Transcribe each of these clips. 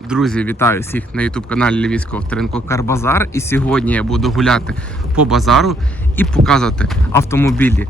Друзі, вітаю всіх на youtube каналі Львівського авторинку Карбазар. І сьогодні я буду гуляти по базару і показувати автомобілі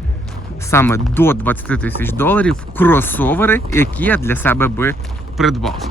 саме до 20 тисяч доларів, кросовери, які я для себе би придбав.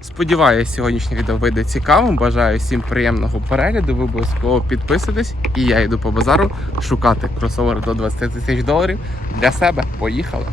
Сподіваюся, сьогоднішнє відео вийде цікавим. Бажаю всім приємного перегляду. Ви обов'язково підписуйтесь, і я йду по базару шукати кросовери до 20 тисяч доларів для себе. Поїхали!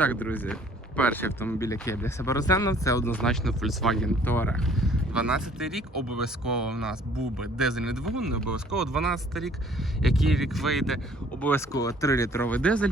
Так, друзі, перший автомобіль, який я для себе розглянув, це однозначно Volkswagen Touareg. 12 й рік обов'язково в нас був би дизельний двигун, не обов'язково 12 рік, який рік вийде, обов'язково 3-літровий дизель.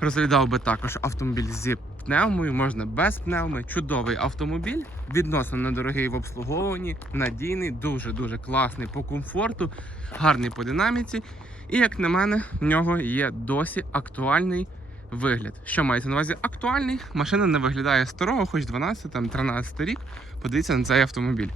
Розглядав би також автомобіль зі пневмою, можна без пневми. Чудовий автомобіль, відносно недорогий в обслуговуванні, надійний, дуже-дуже класний по комфорту, гарний по динаміці. І як на мене, в нього є досі актуальний вигляд. Що мається на увазі актуальний? Машина не виглядає старого, хоч 12-13 рік. Подивіться на цей автомобіль.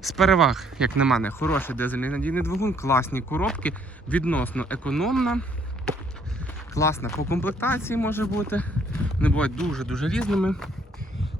З переваг, як на мене, хороший дизельний надійний двигун, класні коробки, відносно економна. Класна по комплектації може бути. Вони бувають дуже-дуже різними.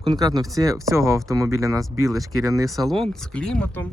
Конкретно в, цього автомобіля у нас білий шкіряний салон з кліматом.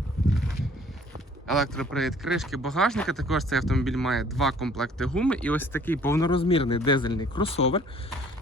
Електропривід кришки багажника. Також цей автомобіль має два комплекти гуми. І ось такий повнорозмірний дизельний кросовер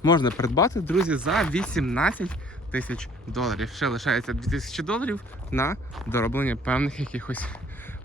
можна придбати, друзі, за 18 тисяч доларів. Ще лишається 2000 доларів на дороблення певних якихось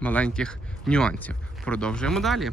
маленьких нюансів. Продовжуємо далі.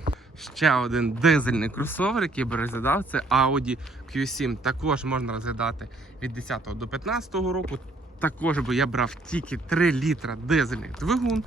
Ще один дизельний кросовер, який би розглядав, це Audi Q7. Також можна розглядати від 10 до 15 року. Також би я брав тільки 3 літра дизельний двигун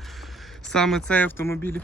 саме цей автомобіль.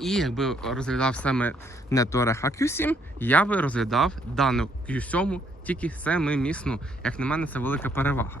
І якби розглядав саме не Touareg, а Q7, я би розглядав дану Q7 тільки семимісну. Як на мене, це велика перевага.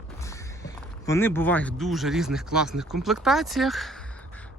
Вони бувають в дуже різних класних комплектаціях.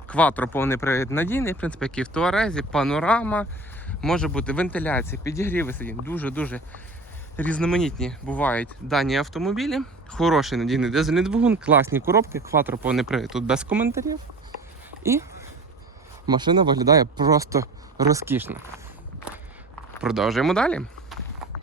Кватро повний привід надійний, в принципі, як і в Туарезі, панорама, може бути вентиляція, підігріви сидінь. Дуже-дуже різноманітні бувають дані автомобілі. Хороший надійний дизельний двигун, класні коробки, кватро повний привід тут без коментарів. І машина виглядає просто розкішно. Продовжуємо далі.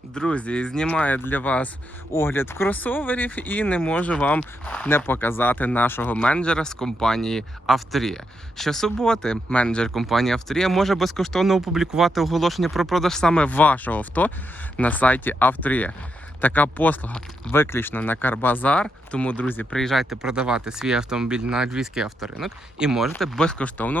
Друзі, знімаю для вас огляд кросоверів і не можу вам не показати нашого менеджера з компанії Авторія. Щосуботи менеджер компанії Авторія може безкоштовно опублікувати оголошення про продаж саме вашого авто на сайті Авторія. Така послуга виключно на Карбазар. Тому, друзі, приїжджайте продавати свій автомобіль на львівський авторинок і можете безкоштовно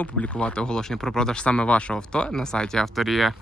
опублікувати оголошення про продаж саме вашого авто на сайті Авторія.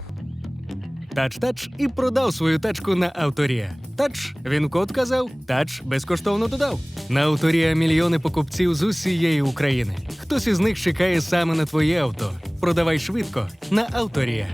Тач-тач і продав свою тачку на Авторія. Тач, він код казав, тач безкоштовно додав. На Авторія мільйони покупців з усієї України. Хтось із них чекає саме на твоє авто. Продавай швидко на Авторія.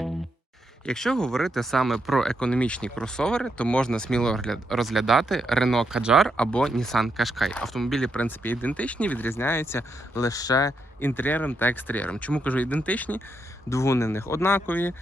Якщо говорити саме про економічні кросовери, то можна сміло розглядати Renault Kadjar або Nissan Qashqai. Автомобілі, в принципі, ідентичні, відрізняються лише інтер'єром та екстер'єром. Чому кажу ідентичні? Двигуни в них однакові,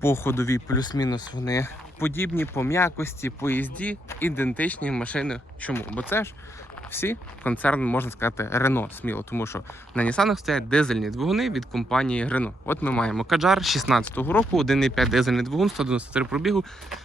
по ходовій плюс-мінус вони подібні по м'якості, по їзді, ідентичні машини. Чому? Бо це ж всі концерн, можна сказати, Renault сміло, тому що на Nissan стоять дизельні двигуни від компанії Renault. От ми маємо Kadjar 16-го року, 1,5 дизельний двигун, 193 пробігу,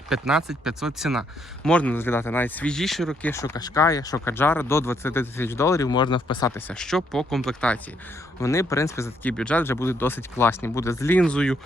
15 500 ціна. Можна розглядати навіть свіжіші роки, що Qashqai, що Kadjar, до 20 тисяч доларів можна вписатися. Що по комплектації? Вони, в принципі, за такий бюджет вже будуть досить класні. Буде з лінзою,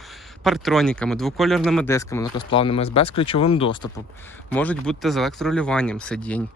партроніками, двокольорними дисками легкосплавними, з безключовим доступом. Можуть бути з електролюванням сидінь.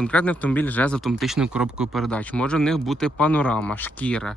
Конкретний автомобіль вже з автоматичною коробкою передач. Може в них бути панорама, шкіра,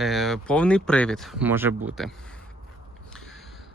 е, повний привід може бути.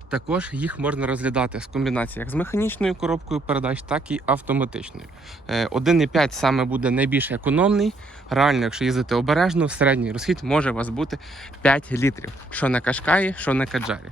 Також їх можна розглядати з комбінації як з механічною коробкою передач, так і автоматичною. Е, 1,5 саме буде найбільш економний. Реально, якщо їздити обережно, середній розхід може у вас бути 5 літрів. Що на кашкаї, що на каджарі.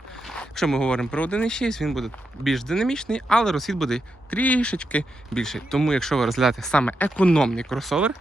Якщо ми говоримо про 1,6, він буде більш динамічний, але розхід буде трішечки більший. Тому, якщо ви розглядаєте саме економний кросовер,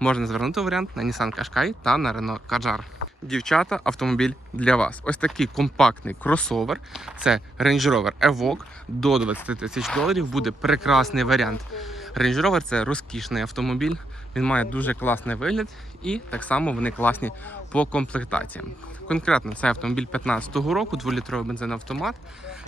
можна звернути варіант на Nissan Qashqai та на Renault Kadjar. Дівчата, автомобіль для вас. Ось такий компактний кросовер. Це Range Rover Evoque до 20 тисяч доларів. Буде прекрасний варіант. Range Rover це розкішний автомобіль. Він має дуже класний вигляд і так само вони класні по комплектаціям. Конкретно це автомобіль 15-го року, 2-літровий бензин автомат.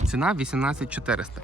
Ціна 18400.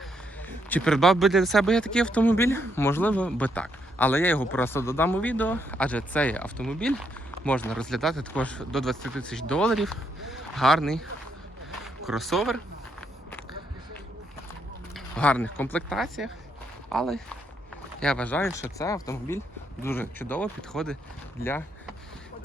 Чи придбав би для себе я такий автомобіль? Можливо, би так. Але я його просто додам у відео, адже цей автомобіль можна розглядати також до 20 тисяч доларів. Гарний кросовер. В гарних комплектаціях. Але я вважаю, що цей автомобіль дуже чудово підходить для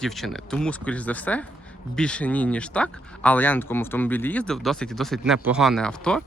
дівчини. Тому, скоріш за все, більше ні, ніж так. Але я на такому автомобілі їздив, досить і досить непогане авто.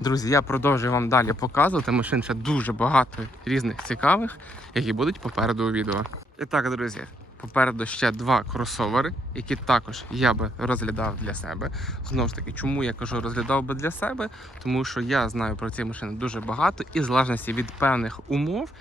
Друзі, я продовжую вам далі показувати. Машин ще дуже багато різних цікавих, які будуть попереду у відео. І так, друзі, попереду ще два кросовери, які також я би розглядав для себе. Знову ж таки, чому я кажу розглядав би для себе? Тому що я знаю про ці машини дуже багато, і залежності від певних умов.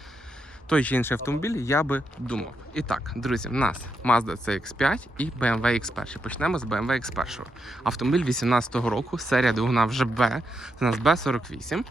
Той чи інший автомобіль я би думав. І так, друзі, в нас Mazda CX5 і BMW X1. Почнемо з BMW X1. Автомобіль 18-го року, серія двигуна вже B, це нас B48.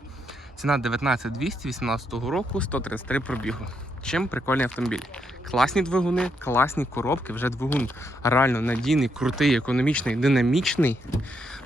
Ціна 19200 18 року, 133 пробігу. Чим прикольний автомобіль? Класні двигуни, класні коробки, вже двигун реально надійний, крутий, економічний, динамічний.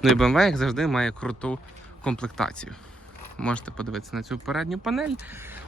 Ну і BMW, як завжди, має круту комплектацію. Можете подивитися на цю передню панель.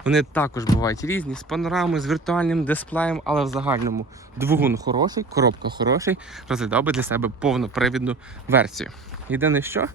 Вони також бувають різні з панорамою, з віртуальним дисплеєм, але в загальному двигун хороший, коробка хороший. Розглядав би для себе повнопривідну версію. Єдине, що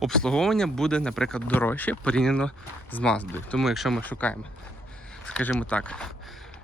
обслуговування буде, наприклад, дорожче порівняно з Маздою. Тому, якщо ми шукаємо, скажімо так,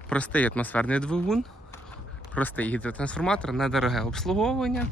простий атмосферний двигун, простий гідротрансформатор, недороге обслуговування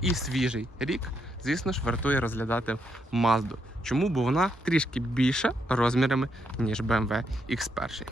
і свіжий рік, звісно ж, вартує розглядати Мазду. Чому? Бо вона трішки більша розмірами, ніж BMW X1.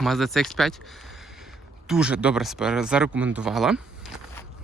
Mazda CX5 дуже добре зарекомендувала.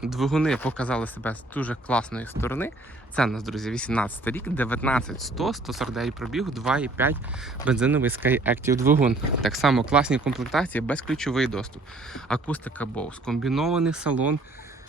Двигуни показали себе з дуже класної сторони. Це у нас, друзі, 18 рік, 19100, 149 пробігу, 2,5 бензиновий Skyactiv двигун. Так само класні комплектації, безключовий доступ. Акустика Bose, комбінований салон,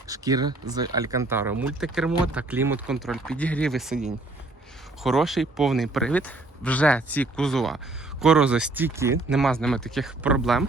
шкіра з Алькантаро, мультикермо та клімат-контроль, підігріви сидінь. Хороший повний привід. Вже ці кузова корозостійкі, нема з ними таких проблем.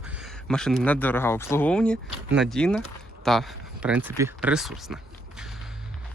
Машина недорога обслуговування, надійна та, принципі, ресурсна.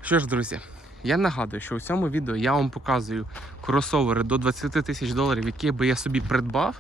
Що ж, друзі, я нагадую, що у цьому відео я вам показую кросовери до 20 тисяч доларів, які би я собі придбав.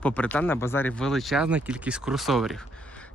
Попри те, на базарі величезна кількість кросоверів.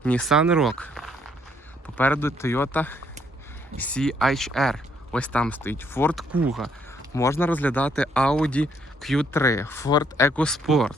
Nissan Rogue. Попереду Toyota CHR. Ось там стоїть Ford Kuga. Можна розглядати Audi Q3, Ford EcoSport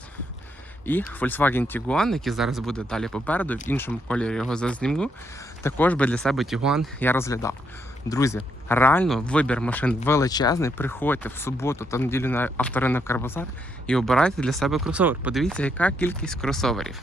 і Volkswagen Tiguan, який зараз буде далі попереду, в іншому кольорі його зазніму. Також би для себе Tiguan я розглядав. Друзі, реально вибір машин величезний. Приходьте в суботу та неділю на авторинок Карбазар і обирайте для себе кросовер. Подивіться, яка кількість кросоверів.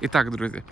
І так, друзі,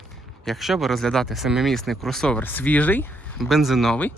якщо ви розглядати семимісний кросовер свіжий, бензиновий,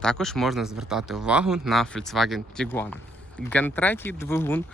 також можна звертати увагу на Volkswagen Tiguan. Gen 3 двигун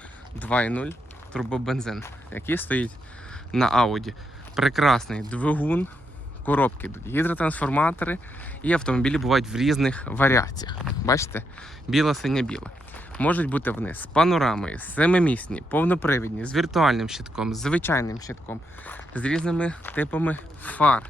2.0 турбобензин, який стоїть на Audi. Прекрасний двигун, коробки гідротрансформатори і автомобілі бувають в різних варіаціях. Бачите? Біла, синя біла. Можуть бути вони з панорамою, семимісні, повнопривідні, з віртуальним щитком, з звичайним щитком, з різними типами фар,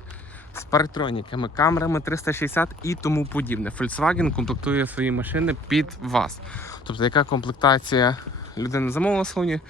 з парктроніками, камерами 360 і тому подібне. Volkswagen комплектує свої машини під вас. Тобто, яка комплектація людина замовила салоні,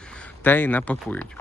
те й напакують.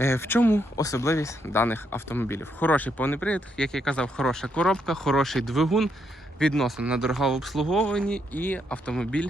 Е, В чому особливість даних автомобілів? Хороший повний привід, як я казав, хороша коробка, хороший двигун, відносно на дорогому обслуговуванні і автомобіль,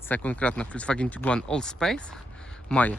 це конкретно Volkswagen Tiguan All Space, має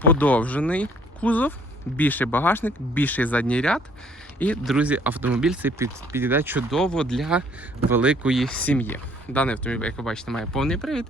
подовжений кузов, більший багажник, більший задній ряд. І, друзі, автомобіль цей підійде чудово для великої сім'ї. Даний автомобіль, як ви бачите, має повний привід,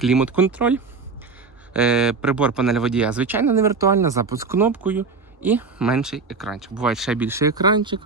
клімат-контроль. Е, прибор панель водія, звичайно, не віртуальна, запуск кнопкою і менший екранчик. Буває ще більший екранчик.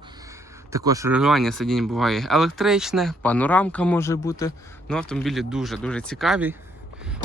Також регулювання сидінь буває електричне, панорамка може бути. Ну, автомобілі дуже-дуже цікаві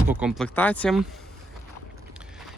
по комплектаціям.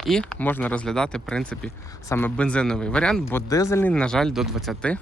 І можна розглядати, в принципі, саме бензиновий варіант, бо дизельний, на жаль, до 20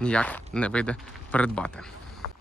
ніяк не вийде придбати.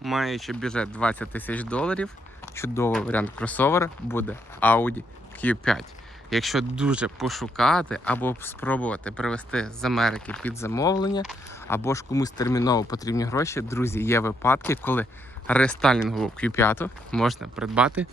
Маючи бюджет 20 тисяч доларів, чудовий варіант кросовера буде Audi Q5. Якщо дуже пошукати або спробувати привезти з Америки під замовлення, або ж комусь терміново потрібні гроші, друзі, є випадки, коли рестайлінгову Q5 можна придбати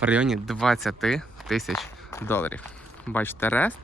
в районі 20 тисяч доларів. Бачите, рест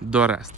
до рест.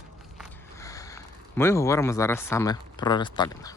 Ми говоримо зараз саме про рестайлінг.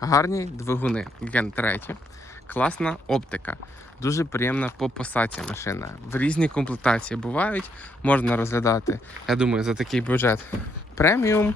Гарні двигуни Ген 3, класна оптика, дуже приємна по посадці машина. В різні комплектації бувають. Можна розглядати, я думаю, за такий бюджет преміум,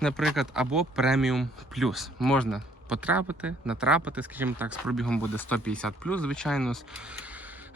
наприклад, або преміум плюс. Можна потрапити, натрапити, скажімо так, з пробігом буде 150 плюс, звичайно.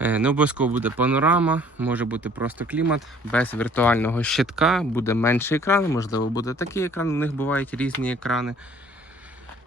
Е, Не обов'язково буде панорама, може бути просто клімат, без віртуального щитка, буде менший екран, можливо, буде такий екран, у них бувають різні екрани.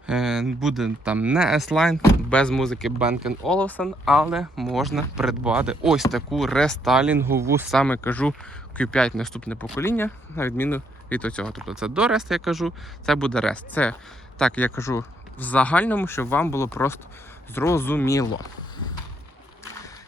Е, Буде там не S-Line, без музики Bang Olufsen, але можна придбати ось таку рестайлінгову, саме кажу, Q5 наступне покоління, на відміну від оцього. Тобто це до Rest, я кажу, це буде Rest. Це так я кажу в загальному, щоб вам було просто зрозуміло.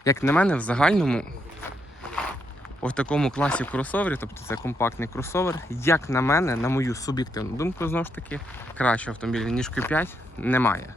Як на мене, в загальному, в такому класі кросоверів, тобто це компактний кросовер, як на мене, на мою суб'єктивну думку, знову ж таки, кращого автомобіля, ніж Q5, немає.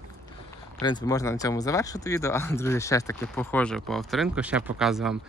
В принципі, можна на цьому завершити відео, але, друзі, ще ж таки похоже по авторинку, ще показую вам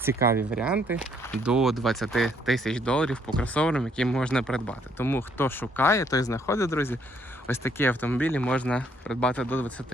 цікаві варіанти до 20 тисяч доларів по кросоверам, які можна придбати. Тому хто шукає, той знаходить, друзі. Ось такі автомобілі можна придбати до 20.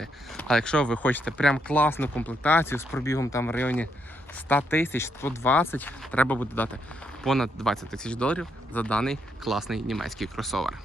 А якщо ви хочете прям класну комплектацію з пробігом там в районі 100 тисяч, 120, треба буде дати понад 20 тисяч доларів за даний класний німецький кросовер.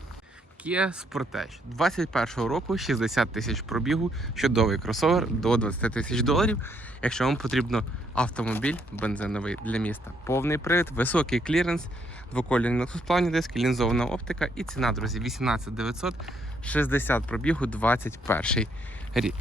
Kia Sportage 21 року 60 тисяч пробігу, чудовий кросовер до 20 тисяч доларів. Якщо вам потрібно автомобіль бензиновий для міста, повний привід, високий кліренс, двокольний легкосплавні диски, лінзована оптика і ціна, друзі, 18 900, 60 пробігу, 21 рік.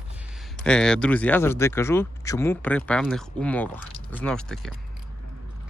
Е, Друзі, я завжди кажу, чому при певних умовах. Знову ж таки,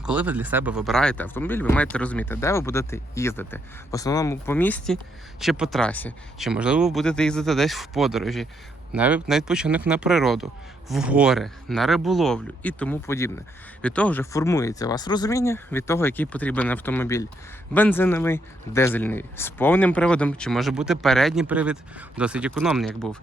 коли ви для себе вибираєте автомобіль, ви маєте розуміти, де ви будете їздити. В основному по місті чи по трасі, чи можливо ви будете їздити десь в подорожі, навіть на відпочинок на природу, в гори, на риболовлю і тому подібне. Від того вже формується у вас розуміння від того, який потрібен автомобіль. Бензиновий, дизельний, з повним приводом, чи може бути передній привід, досить економний, як був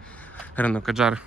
Renault Kadjar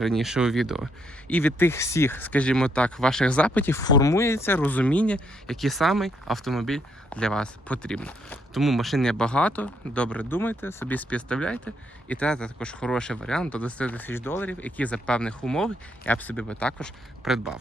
раніше у відео. І від тих всіх, скажімо так, ваших запитів формується розуміння, який самий автомобіль для вас потрібен. Тому машин є багато, добре думайте, собі співставляйте, і це також хороший варіант до 10 тисяч доларів, які за певних умов я б собі би також придбав.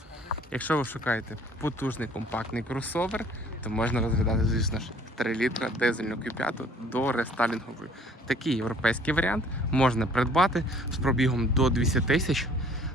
Якщо ви шукаєте потужний компактний кросовер, то можна розглядати, звісно ж, 3 літра дизельну Q5 до рестайлінгової. Такий європейський варіант можна придбати з пробігом до 200 тисяч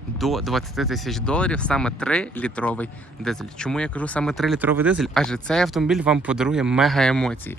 до 20 тисяч доларів саме 3-літровий дизель. Чому я кажу саме 3-літровий дизель? Адже цей автомобіль вам подарує мега емоцій.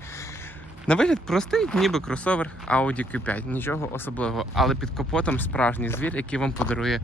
На вигляд простий, ніби кросовер Audi Q5, нічого особливого, але під капотом справжній звір, який вам подарує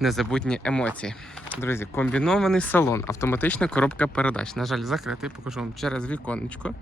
незабутні емоції. Друзі, комбінований салон, автоматична коробка передач. На жаль, закритий, покажу вам через віконечко.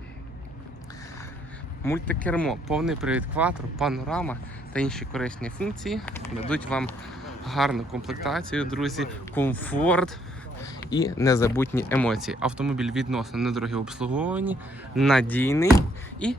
Мультикермо, повний привід квадру, панорама та інші корисні функції дадуть вам гарну комплектацію, друзі, комфорт і незабутні емоції. Автомобіль відносно недорогі в обслуговуванні, надійний і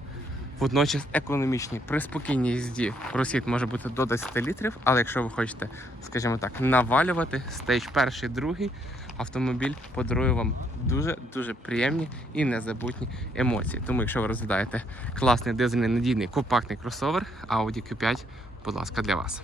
водночас економічні. При спокійній їзді розхід може бути до 10 літрів, але якщо ви хочете, скажімо так, навалювати стейдж перший, другий, автомобіль подарує вам дуже-дуже приємні і незабутні емоції. Тому, якщо ви розглядаєте класний дизельний надійний компактний кросовер Audi Q5, будь ласка, для вас.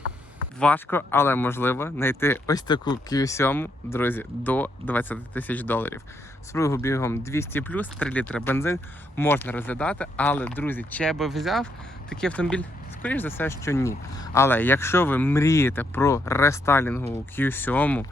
Важко, але можливо знайти ось таку Q7, друзі, до 20 тисяч доларів. З бігом 200 3 літри бензин можна розглядати, але, друзі, чи би взяв такий автомобіль? Скоріше за все, що ні. Але якщо ви мрієте про рестайлінгову Q7,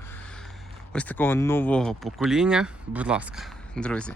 ось такого нового покоління, будь ласка, друзі,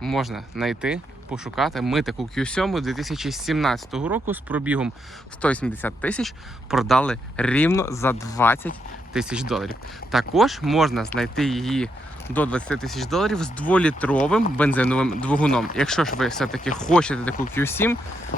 можна знайти, пошукати. Ми таку Q7 2017 року з пробігом 180 тисяч продали рівно за 20 тисяч доларів. Також можна знайти її до 20 тисяч доларів з 2-літровим бензиновим двигуном. Якщо ж ви все-таки хочете таку Q7,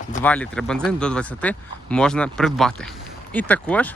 2 літри бензин до 20 можна придбати. І також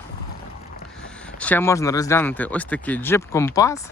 ще можна розглянути ось такий Jeep Compass,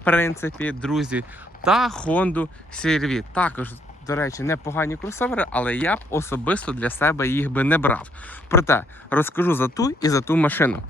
в принципі, друзі, та Honda CR-V. Також, до речі, непогані кросовери, але я б особисто для себе їх би не брав. Проте розкажу за ту і за ту машину.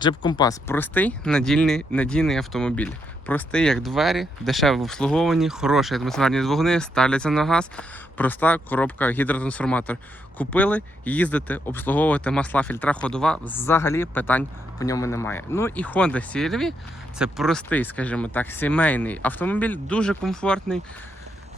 Jeep Compass простий, надійний, надійний автомобіль. Простий, як двері, дешево в обслуговуванні, хороші атмосферні двигуни, ставляться на газ, проста коробка гідротрансформатор. Купили, їздите, обслуговуєте масла, фільтра, ходова, взагалі питань по ньому немає. Ну і Honda CR-V це простий, скажімо так, сімейний автомобіль, дуже комфортний.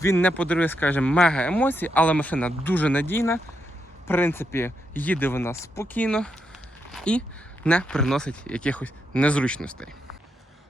Він не подарує, скажімо, мега емоцій, але машина дуже надійна. В принципі, їде вона спокійно і не приносить якихось незручностей.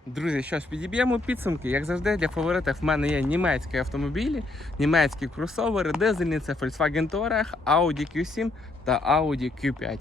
Друзі, що ж, підіб'ємо підсумки. Як завжди, для фаворитів в мене є німецькі автомобілі, німецькі кросовери, дизельні це Volkswagen Touareg, Audi Q7 та Audi Q5.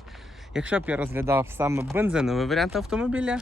Якщо б я розглядав саме бензиновий варіант автомобіля,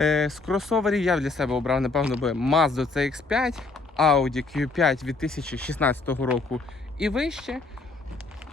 е, з кросоверів я для себе обрав, напевно, би Mazda CX5, Audi Q5 від 2016 року і вище.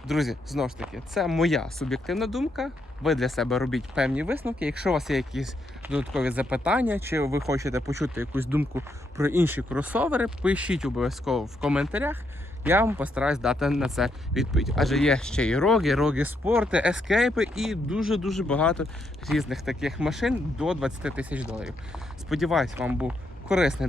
Друзі, знову ж таки, це моя суб'єктивна думка. Ви для себе робіть певні висновки. Якщо у вас є якісь додаткові запитання, чи ви хочете почути якусь думку про інші кросовери, пишіть обов'язково в коментарях. Я вам постараюсь дати на це відповідь. Адже є ще і роги, роги спорти, ескейпи і дуже-дуже багато різних таких машин до 20 тисяч доларів. Сподіваюсь, вам був корисний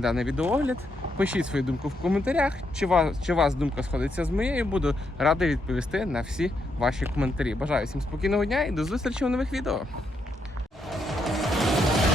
даний відеоогляд. Пишіть свою думку в коментарях, чи вас, чи вас думка сходиться з моєю. Буду радий відповісти на всі ваші коментарі. Бажаю всім спокійного дня і до зустрічі у нових відео.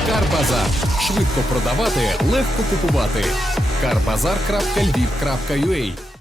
Карбазар. Швидко продавати, легко купувати. Карбазар.львів.ua